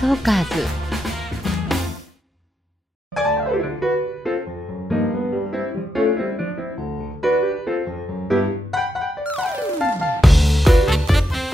トーカーズ。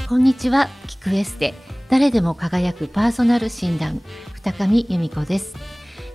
こんにちはキクエステ。誰でも輝くパーソナル診断二上由美子です、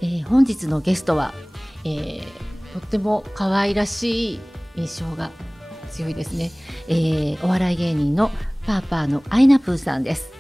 えー本日のゲストは、えーとっても可愛らしい印象が強いですね、えーお笑い芸人のパーパーのアイナプーさんです。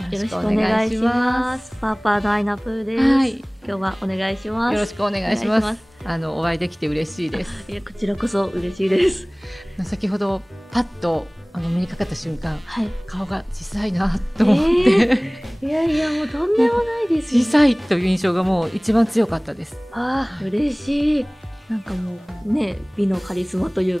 よろしくお願いします。パーパーのアイナプーです。はい今日はお願いします。よろしくお願いしますあのお会いできて嬉しいですいやこちらこそ嬉しいです。先ほどパッとあの目にかかった瞬間はい。顔が小さいなと思って、いやいやもうとんでもないですよ。小さいという印象がもう一番強かったですああ嬉しい。なんかもうね美のカリスマというい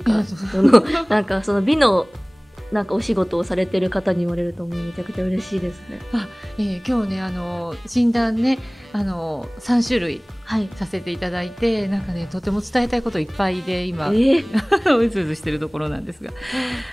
かそのなんかその美のなんかお仕事をされてる方に言われるともうめちゃくちゃ嬉しいですね。えー今日ねあの診断ねあの3種類はい。させていただいてなんかねとても伝えたいこといっぱいで今えー、うずうずしてるところなんですが、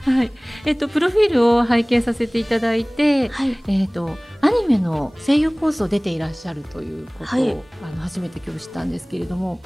はいえっとプロフィールを拝見させていただいて、はい。えっとアニメの声優コースを出ていらっしゃるということを、はいあの初めて今日知ったんですけれども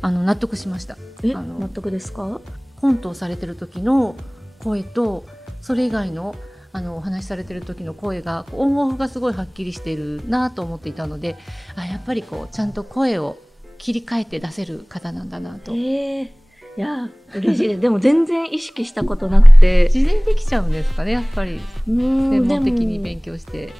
あの納得しましたえあの納得ですか？コントをされてる時の声とそれ以外のあのお話しされてる時の声がオンオフがすごいはっきりしているなと思っていたのであやっぱりこうちゃんと声を切り替えて出せる方なんだなと。えー、いや嬉しいでも全然意識したことなくて。自然にできちゃうんですかねやっぱり。うーん専門的に勉強して。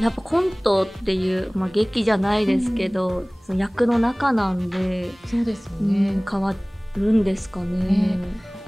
やっぱコントっていう、まあ、劇じゃないですけど、その役の中なんで、そうですよね。ね、変わるんですかね。ね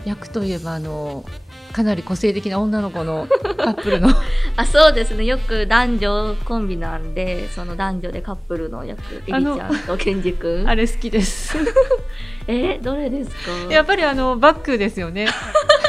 役といえばあのかなり個性的な女の子の カップルの。あそうですね。よく男女コンビなんでその男女でカップルの役エリちゃんとケンジ君。あれ好きです。えどれですか？やっぱりあのバックですよね。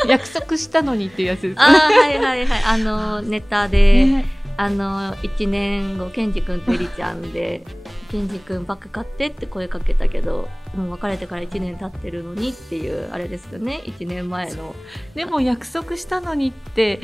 約束したのにっていうやつです。あーはいはいはいあのネタで、ね。あの1年後ケンジ君とエリちゃんでケンジ君バッグ買ってって声かけたけどもう別れてから1年経ってるのにっていうあれですよね。1年前の。でも約束したのにって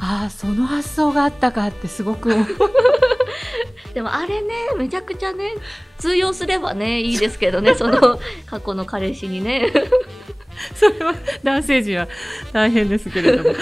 ああその発想があったかってすごく。でもあれねめちゃくちゃね通用すればねいいですけどね その過去の彼氏にね。それは男性陣は大変ですけれども。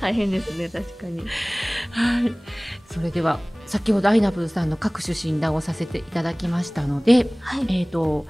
大変ですね確かにはい。それでは先ほどアイナブーさんの各種診断をさせていただきましたので、はい。えー、と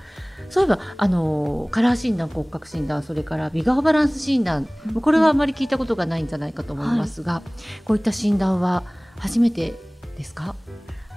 そういえばあのカラー診断骨格診断それからビガーバランス診断これはあまり聞いたことがないんじゃないかと思いますが、こういった診断は初めてですか？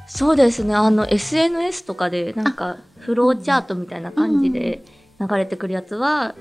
そうですね。あの SNS とかでなんかフローチャートみたいな感じで流れてくるやつは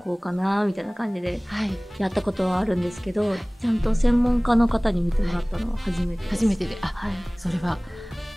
こうかなみたいな感じではい。やったことはあるんですけどちゃんと専門家の方に見てもらったのは初めてです。初めてであはい、それは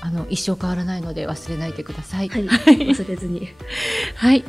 あの一生変わらないので忘れないでください。はい、忘れずに。はい、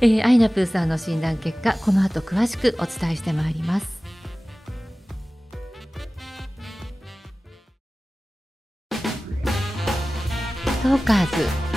えー、アイナプーさんの診断結果この後詳しくお伝えしてまいります。トーカーズ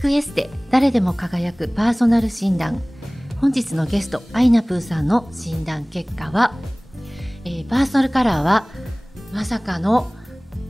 聞くエステ誰でも輝くパーソナル診断。本日のゲストアイナプーさんの診断結果は、えーパーソナルカラーはまさかの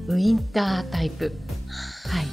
ウィンタータイプ。はい。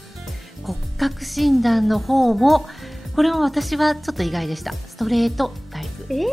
骨格診断の方もこれも私はちょっと意外でした。ストレートタイプえ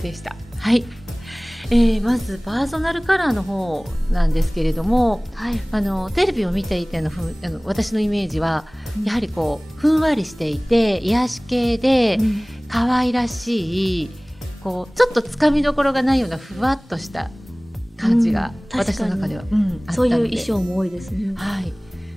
でした、はい、えーまずパーソナルカラーの方なんですけれどもはい。あのテレビを見ていてのふあの私のイメージはうんやはりこうふんわりしていて癒し系でうん。可愛らしいこうちょっとつかみどころがないようなふわっとした感じが、私の中では、うん、あったそういう衣装も多いですね。はい、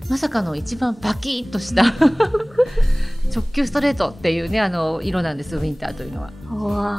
まさかの一番バキッとした 直球ストレートっていうねあの色なんですウィンターというのは。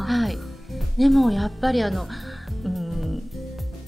はい、でもやっぱりあのうん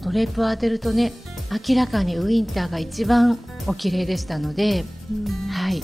ドレープを当てるとね明らかにウィンターが一番お綺麗でしたので、うん。はい、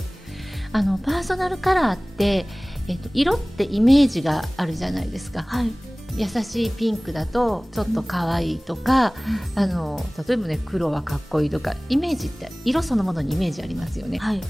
あのパーソナルカラーって、えっと、色ってイメージがあるじゃないですか。はい。優しいピンクだとちょっと可愛いとか、あの例えばね黒はかっこいいとかイメージって色そのものにイメージありますよね。はい。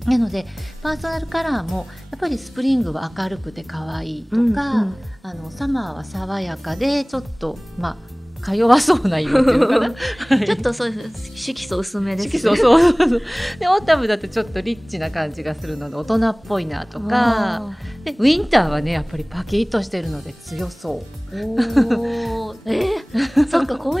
なのでパーソナルカラーもやっぱりスプリングは明るくて可愛いとか、うんうん。あのサマーは爽やかでちょっとまあか弱そうな色っていうのか ちょっとそう色素薄めですね。色素そうそうそう。でオータムだとちょっとリッチな感じがするので大人っぽいなとか。あでウィンターはねやっぱりパキッとしてるので強そう。ーおー。えー、そっかこう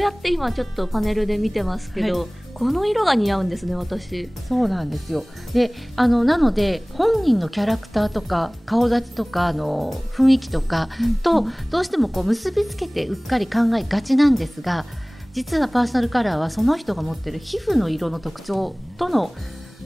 やって今ちょっとパネルで見てますけど、この色が似合うんですね私。そうなんですよであのなので本人のキャラクターとか顔立ちとかあの雰囲気とかとどうしてもこう結びつけてうっかり考えがちなんですが実はパーソナルカラーはその人が持ってる皮膚の色の特徴との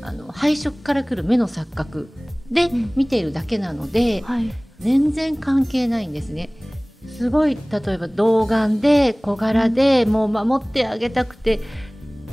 あの配色からくる目の錯覚でうん見ているだけなので、はい。全然関係ないんですね。すごい例えば童顔で小柄で、もう守ってあげたくて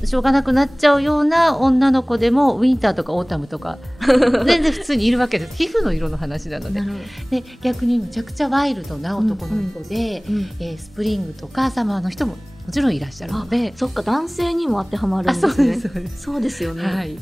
しょうがなくなっちゃうような女の子でもウィンターとかオータムとか 全然普通にいるわけです。皮膚の色の話なので。で逆にむちゃくちゃワイルドな男の人で、ど。うんえースプリングとかサマーの人ももちろんいらっしゃるので。そっか男性にも当てはまるんですね。そうですよね。はい。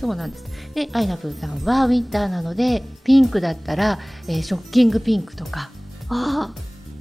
そうなんです。であいなぷぅさんはウィンターなのでピンクだったら、えーショッキングピンクとか。あ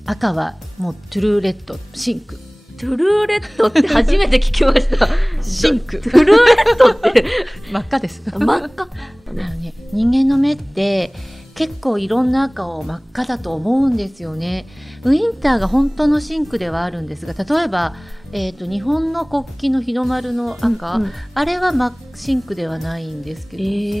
あ、赤はもう true red 深紅true red って初めて聞きました。深紅 true redって 真っ赤です真っ赤。あのね、人間の目って結構いろんな赤を真っ赤だと思うんですよね。ウィンターが本当の深紅ではあるんですが例えば、えー、と日本の国旗の日の丸の赤、うんうんあれは真っ深紅ではないんですけど、えー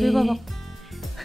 それはわ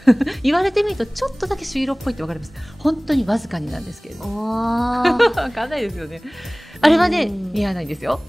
言われてみるとちょっとだけ朱色っぽいってわかります。本当にわずかになんですけれど。わかんないですよね。あれはねうん似合わないんですよ。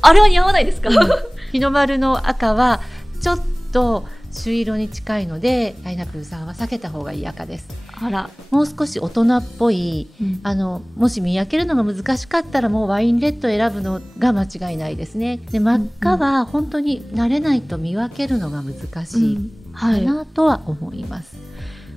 あれは似合わないですか？日の丸の赤はちょっと朱色に近いのでアイナプーさんは避けた方がいい赤です。あら。もう少し大人っぽいあのもし見分けるのが難しかったらもうワインレッドを選ぶのが間違いないですね。で真っ赤は本当に慣れないと見分けるのが難しいかはい。なとは思います、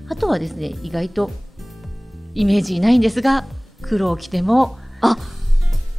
あとはですね意外とイメージないんですが黒を着てもあ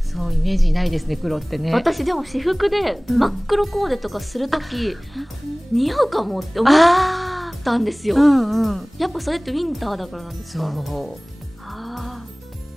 そうイメージないですね黒ってね。私でも私服でうん。真っ黒コーデとかするとき、本当に似合うかもって思っあたんですよ、ーうんうん。やっぱそれってウィンターだからなんですか？そう。あ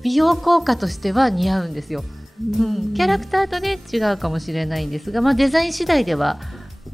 美容効果としては似合うんですよ。ーうん、キャラクターとね違うかもしれないんですが、まあ、デザイン次第では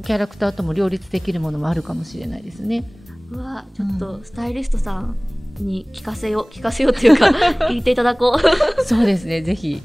キャラクターとも両立できるものもあるかもしれないですね。うわちょっとスタイリストさんに聞かせよう 聞かせようっていうか聞いていただこう。そうですね。ぜひ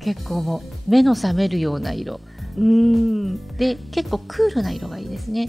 結構もう目の覚めるような色。うん。で結構クールな色がいいですね。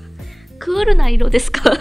クールな色ですか？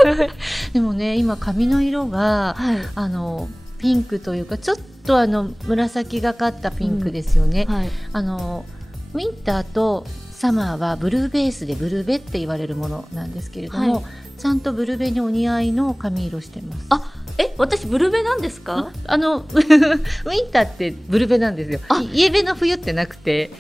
でもね今髪の色がはい。あのピンクというかちょっとあの紫がかったピンクですよね。はい。あのウィンターとサマーはブルーベースでブルーベって言われるものなんですけれども、はい。ちゃんとブルベにお似合いの髪色してます。あえ私ブルベなんですか？あの ウィンターってブルベなんですよ。あ。いイエベの冬ってなくて、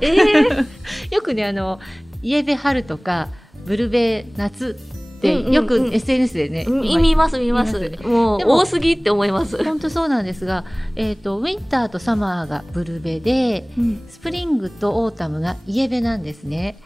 えー、よくねあのイエベ春とかブルベ夏って、うんうんうんよく SNS でね、見ます見ます。見ますもうでも多すぎって思います、本当そうなんですが、えっ、とウィンターとサマーがブルベで、うん、スプリングとオータムがイエベなんですね。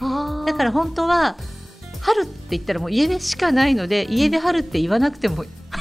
だから本当は春って言ったらもうイエベしかないので、イエベ春って言わなくても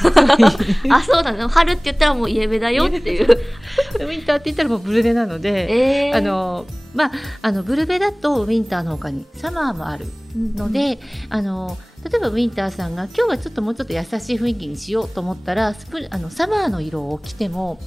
あそうだね。春って言ったらもうイエベだよっていう。ウィンターって言ったらもうブルベなので、えー、あのまああのブルベだとウィンターの他にサマーもあるので、あの例えばウィンターさんが今日はちょっともうちょっと優しい雰囲気にしようと思ったらスプあのサマーの色を着ても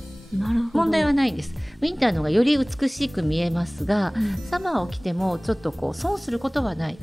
問題はないんです。ウィンターの方がより美しく見えますが、うん。サマーを着てもちょっとこう損することはない。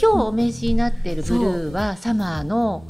今日お召しになっているブルーはサマーの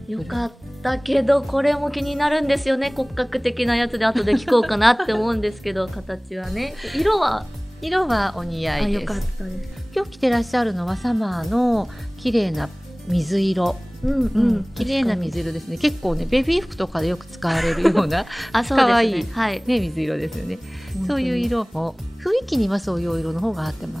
よかったけどこれも気になるんですよね。骨格的なやつで後で聞こうかなって思うんですけど 形はね。色は？色はお似合あいです。よかっ。たです。今日着てらっしゃるのはサマーの綺麗な水色、うんううん。ん、綺麗な水色ですね。結構ねベビー服とかでよく使われるような、あそうね。かわいいはい。ね、水色ですよね。そういう色も雰囲気にはそういう色の方が合ってま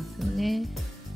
すよね、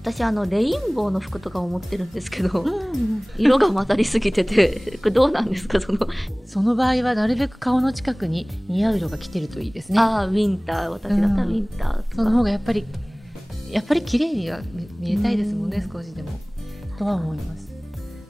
私あのレインボーの服とかを持ってるんですけど、うん、色が混ざりすぎてて これどうなんですか？その、その場合はなるべく顔の近くに似合う色が来てるといいですね。ああウィンター。私だったらウィンターとか、その方がやっぱりやっぱり綺麗には見見えたいですもんね、うん。少しでも。とは思います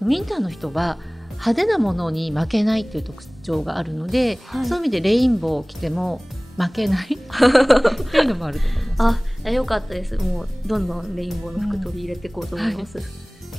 ウィンターの人は派手なものに負けないっていう特徴があるので、はい。そういう意味でレインボーを着ても負けない。っていうのもあると思います。あよかったです。もうどんどんレインボーの服取り入れていこうと思います、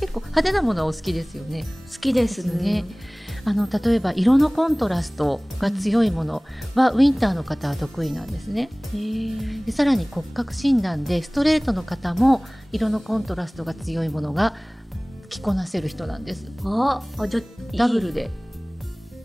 結構派手なものはお好きですよね。好きですですねね。あの例えば色のコントラストが強いものは、ウィンターの方は得意なんですね。でさらに骨格診断でストレートの方も色のコントラストが強いものが着こなせる人なんです。ああじゃあダブルで。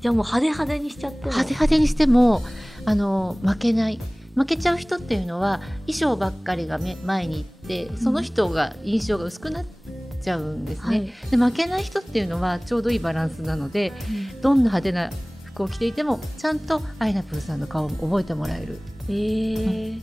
じゃあもう派手派手にしちゃっても。派手派手にしてもあの負けない。負けちゃう人っていうのは衣装ばっかりがめ前に行ってその人が印象が薄くなっちゃうんですね、はい。で負けない人っていうのはちょうどいいバランスなのでどんな派手な服を着ていてもちゃんとアイナプーさんの顔を覚えてもらえる。へえ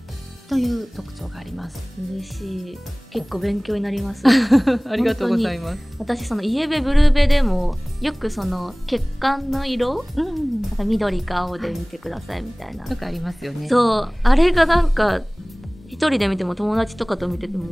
という特徴があります。嬉しい。結構勉強になります。ありがとうございます。私そのイエベブルーベでもよくその血管の色うん。なんか緑か青で見てくださいみたいな、とかありますよね。そう。あれがなんか一人で見ても友達とかと見てても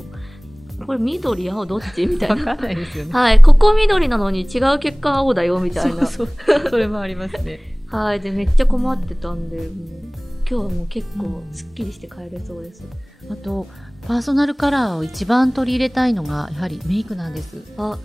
これ緑青どっち？みたいな。わかんないですよね。はい。ここ緑なのに違う血管青だよみたいな。そうそう。それもありますね。はい。でめっちゃ困ってたんでもう今日はもう結構すっきりして帰れそうです、あとパーソナルカラーを一番取り入れたいのがやはりメイクなんです。あ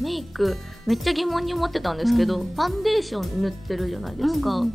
メイクめっちゃ疑問に思ってたんですけど、うん。ファンデーション塗ってるじゃないですか、うん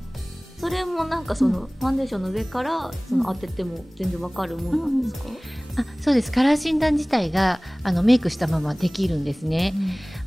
それもなんかその、ファンデーションの上からその当てても全然わかるもんなんですか、あそうです。カラー診断自体があのメイクしたままできるんですね、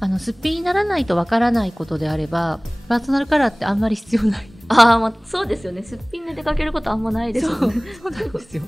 あのすっぴんにならないとわからないことであればパーソナルカラーってあんまり必要ない ああまあそうですよね。すっぴんで出かけることあんまないですよね。そうなんですよ。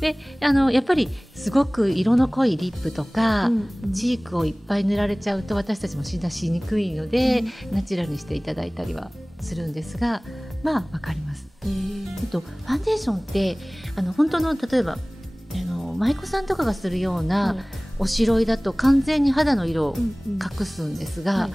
であのやっぱりすごく色の濃いリップとか、うんうん。チークをいっぱい塗られちゃうと私たちも診断しにくいので、ナチュラルにしていただいたりはするんですがまあわかります。へー。あとファンデーションってあの本当の例えばあの舞妓さんとかがするような、はいおしろいだと完全に肌の色をうんうん。隠すんですが、はい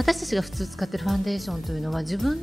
私たちが普通使ってるファンデーションというのは自分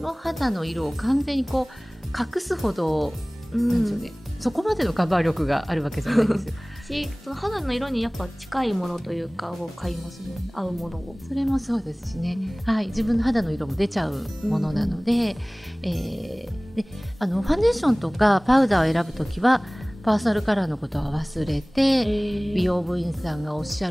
の肌の色を完全にこう隠すほど、うん。なんでしょうねそこまでのカバー力があるわけじゃないんですよ。しその肌の色にやっぱ近いものというかを買いますね。合うものを。それもそうですしね、はい、自分の肌の色も出ちゃうものなので,、えーであのファンデーションとかパウダーを選ぶときはパーソナルカラーのことは忘れて、美美容部員さんがおっしゃ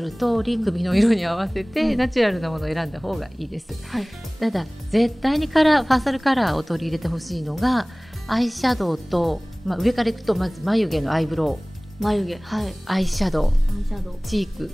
る通り首の色に合わせて、うん。ナチュラルなものを選んだ方がいいです。はい。ただ絶対にカラーパーソナルカラーを取り入れてほしいのがアイシャドウと、まあ、上からいくとまず眉毛のアイブロウ眉毛はい。アイシャドウアイシャドウチーク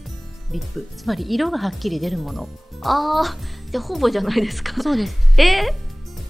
リップ。つまり色がはっきり出るもの。ああじゃあほぼじゃないですか。そうです。え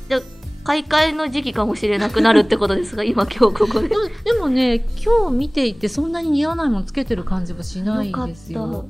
ー、じゃあ買い替えの時期かもしれなくなるってことですが 今今日ここで。でもね今日見ていてそんなに似合わないものつけてる感じはしないですよ。よかっ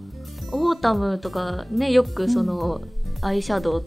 た。オータムとかねよくその、アイシャドウ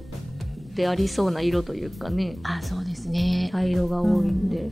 でありそうな色というかね。あそうですね。茶色が多いんで、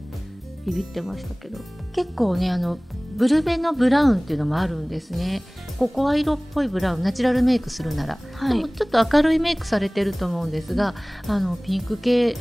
ビビってましたけど。結構ねあのブルベのブラウンっていうのもあるんですね。ココア色っぽいブラウンナチュラルメイクするなら、はでもちょっと明るいメイクされてると思うんですが、あのピンク系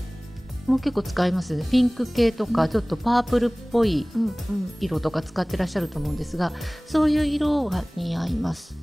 も結構使います。よねピンク系とか、うん。ちょっとパープルっぽいうんうん。色とか使ってらっしゃると思うんですがそういう色が似合います。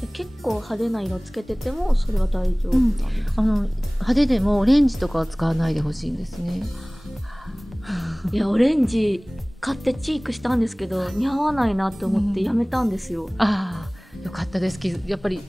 で結構派手な色つけててもそれは大丈夫なんあの派手でもオレンジとかは使わないでほしいんですね。いやオレンジ買ってチークしたんですけど似合わないなって思ってやめたんですよ、ああよかったです。やっぱり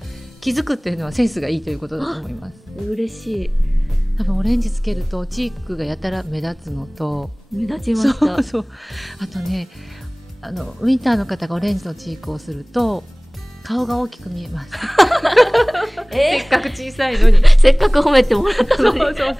気づくっていうのはセンスがいいということだと思います。嬉しい多分オレンジつけるとチークがやたら目立つのと。目立ちました。そうそう。あとねあのウィンターの方がオレンジのチークをすると顔が大きく見えます。え？せっかく小さいのに。ーせっかく褒めてもらったのに。そうそう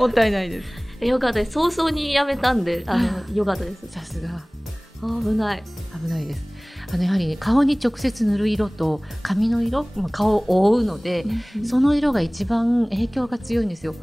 もったいないです。よかったです。早々にやめたんであのよかったです。さすが。危ない。危ないですあのやはりね顔に直接塗る色と髪の色、まあ、顔を覆うので、その色が一番影響が強いんですよ。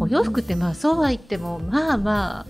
お洋服ってまあそうは言ってもまあま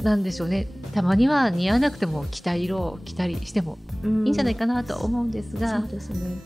あなんでしょうね。たまには似合わなくても着た色を着たりしてもいいいんじゃないかなとは思うんですが、そうですね。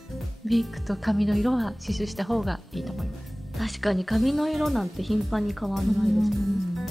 メイクと髪の色は刺繍した方がいいと思います。確かに髪の色なんて頻繁に変わらないですもんね。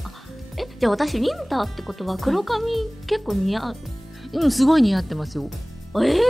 えじゃあ私ウィンターってことは黒髪結構似合う、うん、すごい似合ってますよ。えー、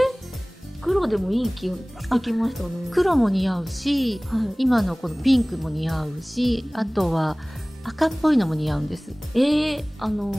黒黒でもいい気がしてきましたね。黒も似合うしはい。今のこのピンクも似合うしあとは赤っぽいのも似合うんですえー、あの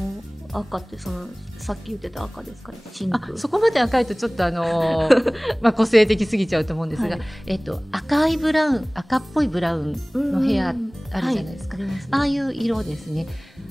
赤ってそのさっき言ってた赤ですかね。シンあク。そこまで赤いとちょっとあのー まあ個性的すぎちゃうと思うんですが、はい。えっと、赤いブラウン赤っぽいブラウンの部屋うんあるじゃないですか、はあります。ねああいう色ですね。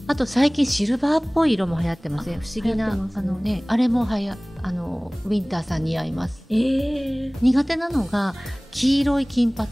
あと最近シルバーっぽい色も流行ってますねあ不思議な、ね。あのねあれもはやあのウィンターさん似合います。えー、苦手なのが黄色い金髪。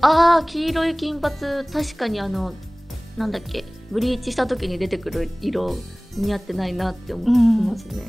ああ黄色い金髪。確かにあのなんだっけ？ブリーチした時に出てくる色似合ってないなって思いますね。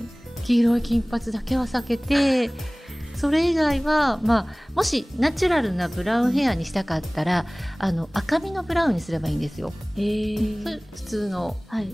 黄色い金髪だけは避けて それ以外は、まあ、もしナチュラルなブラウンヘアにしたかったら、あの赤みのブラウンにすればいいんですよ。普通のはい。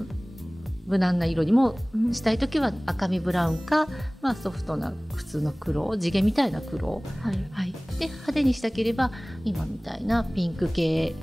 無難な色にもうんしたい時は赤みブラウンか、まあ、ソフトな普通の黒地毛みたいな黒、はい。はい、で派手にしたければ今みたいなピンク系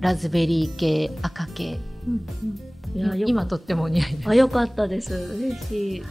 ラズベリー系赤系うんうん、いやよ今とってもお似合いです。あよかったです。嬉しい、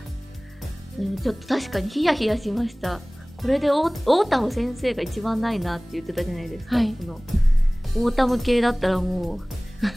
うん、ちょっと確かにヒヤヒヤしました。これでオーオータム先生が一番ないなって言ってたじゃないですか、はい。このオータム系だったらもう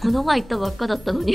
この前行ったばっかだったのに。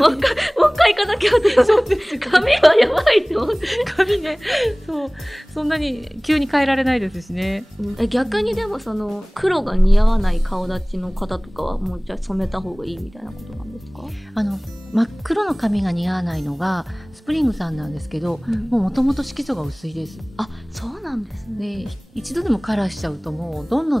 もう一回もう一回行かなきゃって。そうです髪はやばいって思って、髪ね。そう。そんなに急に変えられないですしね。うん。え逆にでもその黒が似合わない顔立ちの方とかはもうじゃあ染めた方がいいみたいなことなんですか、あの真っ黒の髪が似合わないのがスプリングさんなんですけどもうもともと色素が薄いです。あそうなんですね。で一度でもカラーしちゃうともうどんど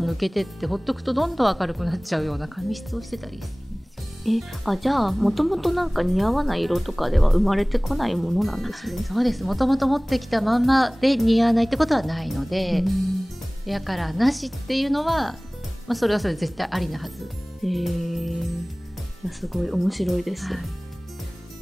ん抜けてってほっとくとどんどん明るくなっちゃうような髪質をしてたりするんですよえあじゃあもともとなんか似合わない色とかでは生まれてこないものなんですね。そうです。もともと持ってきたまんまで似合わないってことはないので、エアカラーなしっていうのは、まあ、それはそれで絶対ありなはず、へえすごい面白いです。はい。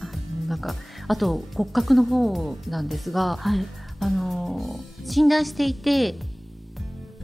あのなんかあと骨格の方なんですがはい。あの診断していて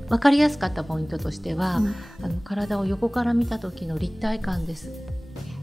分かりやすかったポイントとしては、うん。あの体を横から見た時の立体感です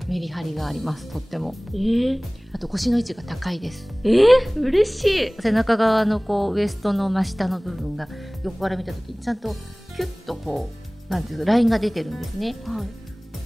メリハリがあります。とっても。えー、あと腰の位置が高いです。えー、嬉しい。背中側のこうウエストの真下の部分が横から見た時にちゃんとキュッとこうなんていうかラインが出てるんですね。はい。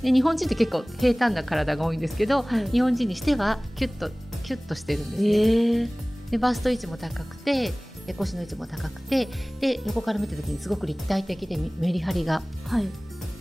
で日本人って結構平坦な体が多いんですけどはい。日本人にしてはキュッとキュッとしてるんですえね、ー、でバスト位置も高くてで腰の位置も高くてで横から見た時にすごく立体的でメメリハリがはい。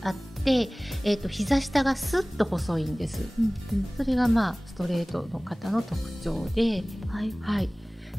あって、えー、と膝下がスッと細いんですうんうんそれがまあストレートの方の特徴で、はい。はい、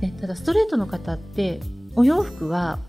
ねただストレートの方ってお洋服は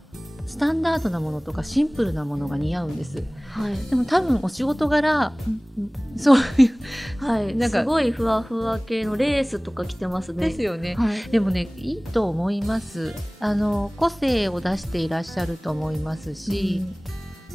スタンダードなものとかシンプルなものが似合うんですはい。でも多分お仕事柄うんそういうはい。なんかすごいふわふわ系のレースとか着てますね。ですよねはい。でもねいいと思いますあの個性を出していらっしゃると思いますし、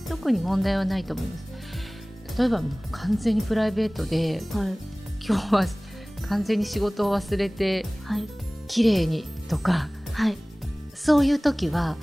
特に問題はないと思います例えば完全にプライベートでうんはい。今日は完全に仕事を忘れてはい。綺麗にとかはい。そういう時は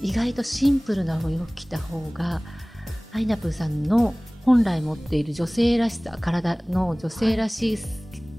意外とシンプルなお洋服着た方がアイナプーさんの本来持っている女性らしさ体の女性らし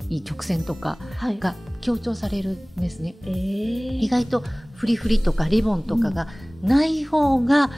い曲線とかはい。が強調されるんですね。えー、意外とフリフリとかリボンとかがない方が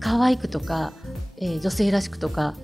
可愛くとか、えー女性らしくとか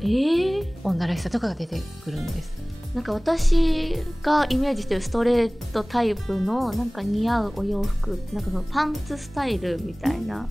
えー、女らしさとかが出てくるんです。なんか私がイメージしてるストレートタイプのなんか似合うお洋服なんかそのパンツスタイルみたいな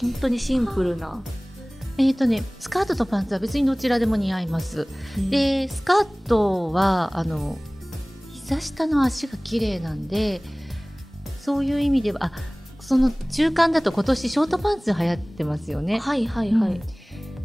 本当にシンプルな。えっ、とねスカートとパンツは別にどちらでも似合います。で、でスカートはあの膝下の足が綺麗なんでそういう意味ではあその中間だと今年ショートパンツ流行ってますよね。はいはいはい。うん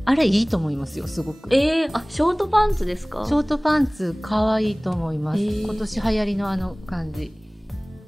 あれいいと思いますよすごく。えー、あショートパンツですか？ショートパンツ可愛いと思います。へー今年流行りのあの感じ。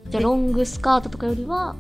じゃあロングスカートとかよりは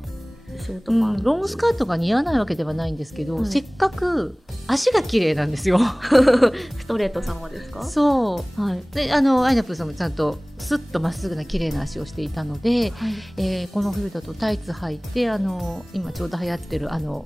ショートパンツ、ロングスカートが似合わないわけではないんですけど、はい。せっかく足が綺麗なんですよ。ストレート様ですか？そはい、う。で、あのアイナプーさんもちゃんとスッとまっすぐな綺麗な足をしていたので、はい、えーこの冬だとタイツ履いてあの今ちょうど流行ってるあの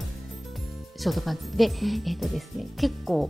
ショートパンツ。で、えっ、とですね結構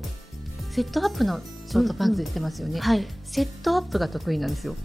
セットアップのショートパンツしてますよね。はい。セットアップが得意なんですよ。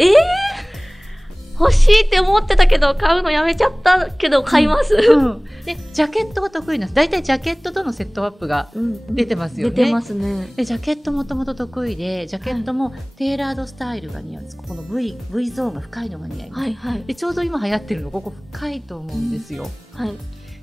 欲しいって思ってたけど買うのやめちゃったけど買います、うん、でジャケットが得意なんです。大体ジャケットとのセットアップがうん出てますよね。出てますね。でジャケットもともと得意でジャケットもテーラードスタイルが似合うんです。ここの V, v ゾーンが深いのが似合います、はいはい。でちょうど今流行ってるのここ深いと思うんですよ、はい。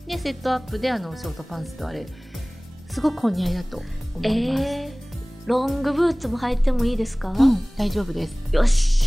でセットアップであのショートパンツとあれすごくお似合いだと思います、えー、ロングブーツも履いてもいいですか、うん、大丈夫です。よし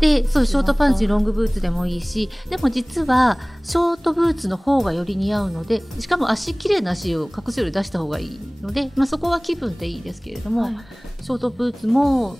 でそうショートパンツ。にロングブーツでもいいしでも実はショートブーツの方がより似合うのでしかも足綺麗な足を隠すより出した方がいいので、まあ、そこは気分でいいですけれども、はい。ショートブーツも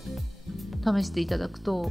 試していただくと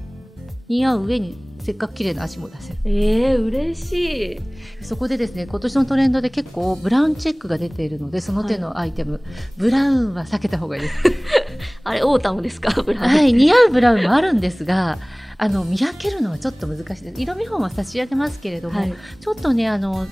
似合う上にせっかく綺麗な足も出せる。えー、嬉しい。そこでですね今年のトレンドで結構ブラウンチェックが出ているのでその手のアイテム、ブラウンは避けた方がいいです。あれオータムですか？ブラウン。はい似合うブラウンもあるんですがあの見分けるのはちょっと難しい。です色見本は差し上げますけれども、はい。ちょっとねあの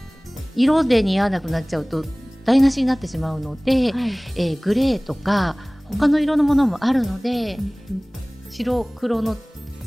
色で似合わなくなっちゃうと台無しになってしまうので、はい。えーグレーとか他の色のものもあるので、うん白黒の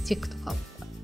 チェックとか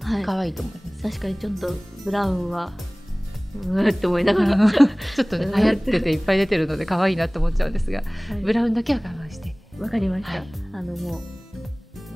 はい。可愛いと思います。確かにちょっとブラウンはうーって思いながら、はちょっとね流行ってていっぱい出てるので可愛いなって思っちゃうんですが、ブい。ラウンだけは我慢して、わかりました、はい。あのもう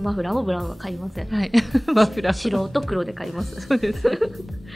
マフラーもブラウンは買いません。はい、マフラー。白と黒で買います。そうです。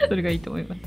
それがいいと思います。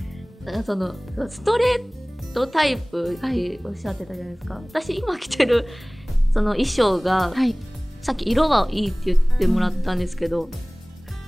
だからそのストレートタイプっておっしゃってたじゃないですか、私今着てるその衣装が、はい、さっき色はいいって言ってもらったんですけど、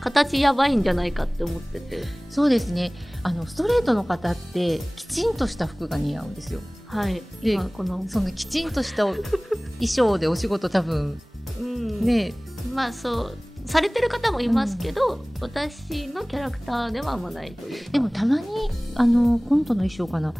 形やばいんじゃないかって思ってて。そうですね。あのストレートの方ってきちんとした服が似合うんですよ。はい。で今この、そのきちんとしたお衣装でお仕事多分うん。ね、まあそうされてる方もいますけど、私のキャラクターではあんまないというか。でもたまにあのコントの衣装かな。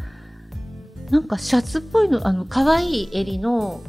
なんかシャツっぽいのあの可愛い襟の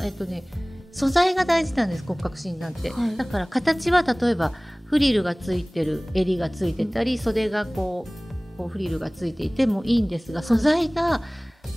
えっとね素材が大事なんです骨格診断って、はい。だから形は例えばフリルがついてる襟がついてたり、袖がこうこうフリルがついていてもいいんですが素材が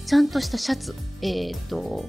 ちゃんとしたシャツ。えっ、と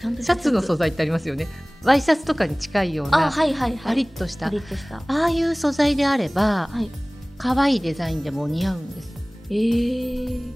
シャツの素材ってありますよね。ワイシャツとかに近いようあなはいはいはい。パリッとした、ああいう素材であればはい。可愛いデザインでも似合うんです。えー、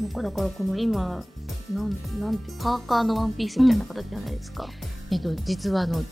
なんかだからこの今なんなんてパーカーのワンピースみたいな形じゃないですか、えっと、実はあの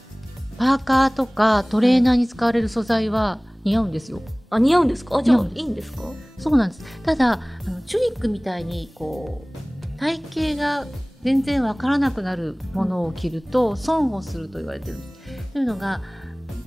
パーカーとかトレーナーに使われる素材は似合うんですよ。あ似合うんですか？あじゃあいいんですか？そうなんです。ただ、あのチュニックみたいにこう体型が全然わからなくなるものを着ると損をすると言われてる。んです。というのが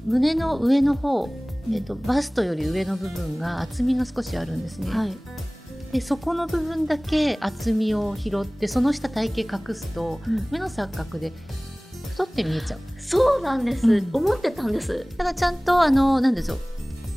胸の上の方、えっと、バストより上の部分が厚みが少しあるんですね。はい。でそこの部分だけ厚みを拾ってその下体型隠すと目の錯覚で太って見えちゃう。そうなんです、うん。思ってたんです。だからちゃんとあのなんでしょう。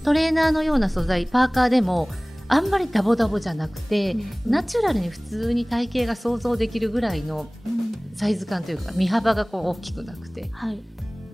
トレーナーのような素材パーカーでもあんまりダボダボじゃなくて、ナチュラルに普通に体型が想像できるぐらいのうん。サイズ感というか身幅がこう大きくなくて。はい。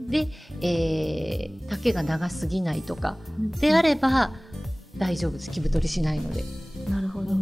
で、えー丈が長すぎないとか。であれば大丈夫です。着太りしないので、なるほど、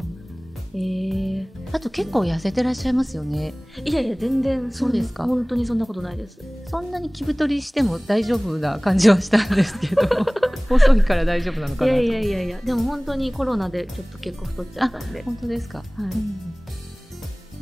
えー、あと結構痩せてらっしゃいますよね。いやいや全然。そうですか。本当にそんなことないです。そんなに着太りしても大丈夫な感じはしたんですけど。細いから大丈夫なのかなと。いやいやいやいや。でも本当にコロナでちょっと結構太っちゃったんで。本当ですか。はい。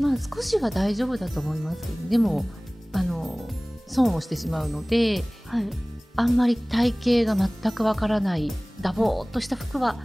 まあ少しは大丈夫だと思いますけどでもあの損をしてしまうのではい。あんまり体型が全くわからないダボーっとした服は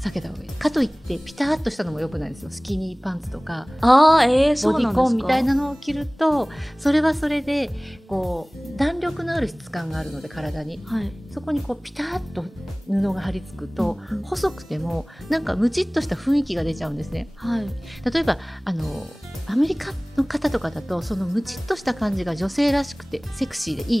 避けた方がいい。かといってピタッとしたのも良くないですよ。スキニーパンツとかああえー、そボディコンみたいなのを着るとそれはそれでこう弾力のある質感があるので体に。はい。そこにこうピタッと布が張り付くとうん。うん細くてもなんかムチっとした雰囲気が出ちゃうんですね。はい。例えばあのアメリカの方とかだとそのムチっとした感じが女性らしくてセクシーでい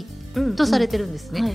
いうん。とされてるんですね、はい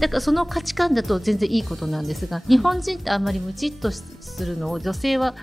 だからその価値観だと全然いいことなんですが日本人ってあんまりムチっとするのを女性は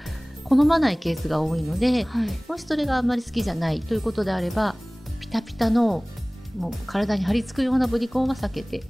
好まないケースが多いのではい。もしそれがあんまり好きじゃないということであればピタピタのもう体に張り付くようなボディコンは避けて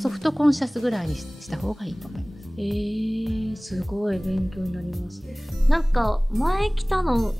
ソフトコンシャスぐらいにしした方がいいと思います。えー、すごい勉強になりますなんか前着たの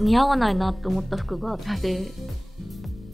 似合わないなって思った服があって、は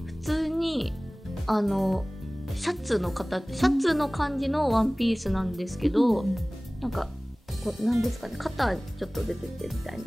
普通にあのシャツの形シャツの感じのワンピースなんですけど、うんなんかこうなんですかね肩ちょっと出ててみたいな。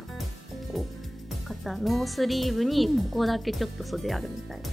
こう肩ノースリーブにうん。ここだけちょっと袖あるみたいな、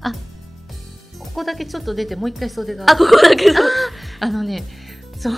あここだけちょっと出てもう一回袖があここだけあのねそう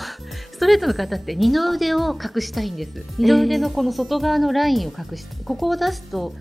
ストレートの方って二の腕を隠したいんです。二の腕のこの外側のラインを隠してここを出すと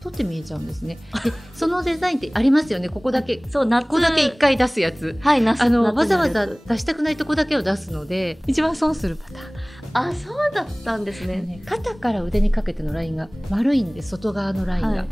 取って見えちゃうんですね。でそのデザインってありますよね。ここだけ。そう夏。ここだけ一回出すやつ。はい夏あの夏わざわざ出したくないとこだけを出すので一番損するパターン。あそうだったんですね、ね、肩から腕にかけてのラインが丸いんで外側のラインが、はい。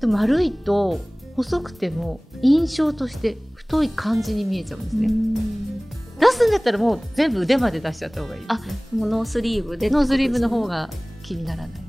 でも丸いと細くても印象として太い感じに見えちゃうんですね、うん。出すんだったらもう全部腕まで出しちゃった方がいいね。もうノースリーブでノースリーブの方がが気にならない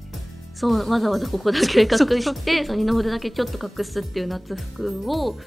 そうわざわざここだけ隠してその二の腕だけちょっと隠すっていう夏服を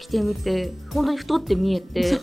着てみて本当に太って見えて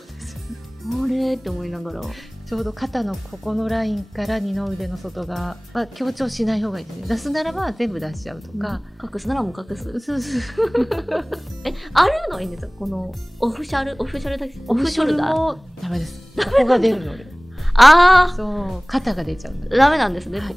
あれって思いながら。ちょうど肩のここのラインから二の腕の外側は強調しない方がいいですね。出すならば全部出しちゃうとか、隠すならもう隠す。そうそう えあるの？はいいんですか？このオフシャルオフシャルだけ？オフショルダーもダメです。ここが出るのであそう肩が出ちゃうんダメなんですね、はい。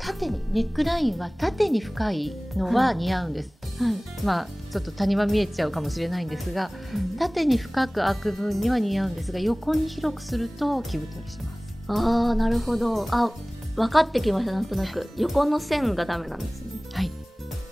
縦にネックラインは縦に深いのは似合うんです、はい、まあちょっと谷間見えちゃうかもしれないんですが縦に深く開く分には似合うんですが横に広くすると着太りします。ああなるほど。あ分かってきましたなんとなく。横の線がダメなんですね。はい。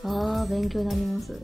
ああ勉強になります。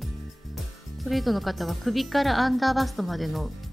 ストレートの方は首からアンダーバストまでのラ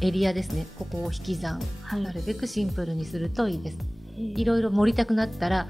エリアですね。ここを引き算。はい。なるべくシンプルにするといいです。いいろいろ盛りたくなったら、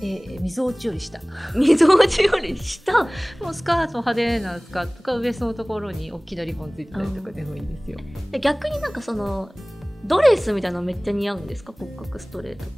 えー、みぞおちより下。みぞおちより下？もうスカート派手なスカートとかウエストのところに大きなリボンついてたりとかでもいいですよ。で逆になんかそのドレスみたいなのめっちゃ似合うんですか？骨格ストレートって。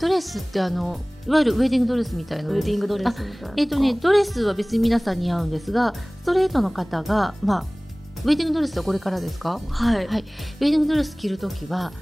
ドレスってあのいわゆるウェディングドレスみたいな。ウェディングドレスみたいな。えっ、とね、ドレスは別に皆さん似合うんですが、ストレートの方が、まあ、ウェディングドレスはこれからですか？はい、はい。ウェディングドレス着るときは、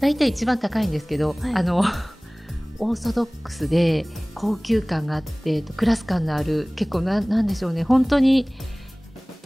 大体一番高いんですけど、はい。あの、オーソドックスで高級感があって、クラス感のある、結構な、なんでしょうね、本当に、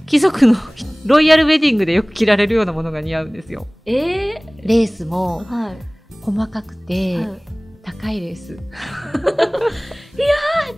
貴族の ロイヤルウェディングでよく着られるようなものが似合うんですよ。えレースー、もはい、細かくて、はい高いレ ース。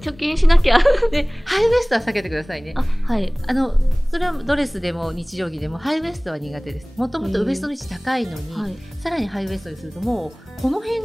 貯金しなきゃ で、ハイウエストは避けてくださいね。あはいあの、それはドレスでも日常着でもハイウエストは苦手です。もともとウエストの位置高いのに、はい、さらにハイウエストにするともうこの辺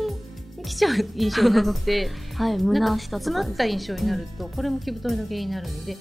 に来ちゃう印象になって、はい、胸か下と詰まかった印象になると、これも着太りの原因になるので、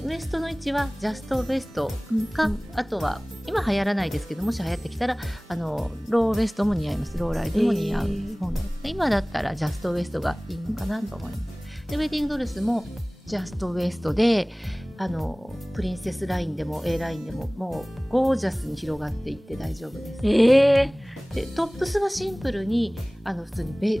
ウエストの位置はジャストウエストか、うんあとは今流行らないですけどもし流行ってきたらあのローウエストも似合います。ローライドも似合う。へー。今だったらジャストウエストがいいのかなと思います。でウェディングドレスもジャストウエストであのプリンセスラインでも A ラインでももうゴージャスに広がっていって大丈夫です。えでトップスはシンプルにあの普通にベ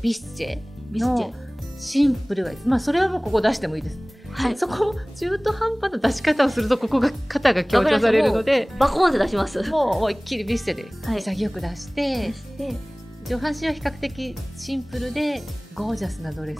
ビスチェのシンプルがいいですまあそれはもうここ出してもいいです。はい。そこも中途半端な出し方をするとここが肩が強調されるので。バコーンって出します。もう思いっきりビステではい。潔く出して。出、して上半身は比較的シンプルでゴージャスなドレス、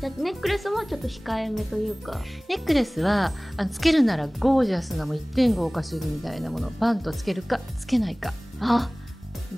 じゃあネックレスもちょっと控えめというか。ネックレスはあのつけるならゴージャスなもう一点豪華主義みたいなものをバンとつけるかつけないか、あ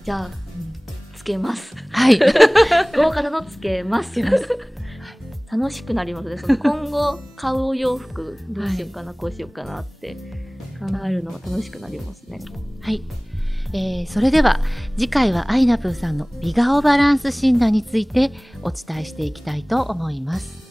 じゃあつけます。はい。豪華なのつけます。つけます。楽しくなりますね。その今後買うお洋服どうしようかな、こうしようかなって考えるのが楽しくなりますね。はい、えーそれでは次回はアイナプーさんの美顔バランス診断についてお伝えしていきたいと思います。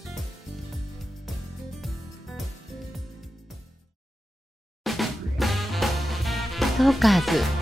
トーカーズ